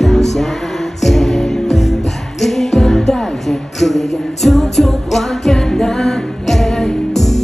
เราชัดเจนแบบนี้ก็ได้แค่คุยกันทุกทุกวันแค่นั้นเอง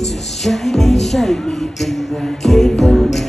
จะใช่ไม่ใช่ไม่เป็นไรคิดว่าไม่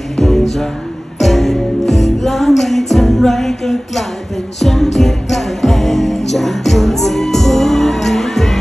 จำเป็นแล้วไม่ทำไรก็กลายเป็นฉันคิดไปเองจากคนที่พูดดี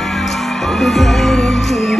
ๆต้องไปเรื่องคือ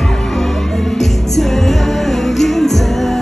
เธอยิ้มเธอ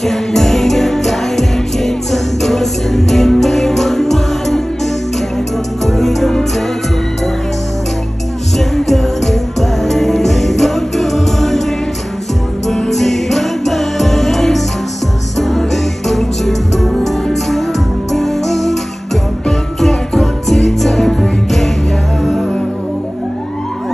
can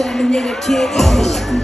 삶은 내가 기획하고 in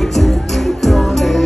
with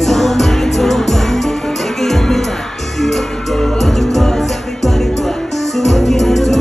Don't mind, don't mind 내게 없는 나 You only know all the cause everybody but So what can I do?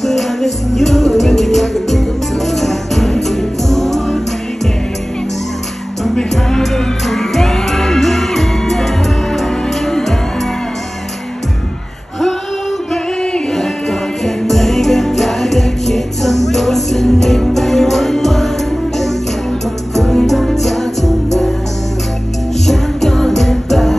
But I'm missing you. 이렇게 약은 지금쯤 I can't keep on my game Don't be hiding from me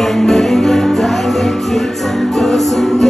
แค่ไหนก็ได้แค่คิดทำตัวสนุก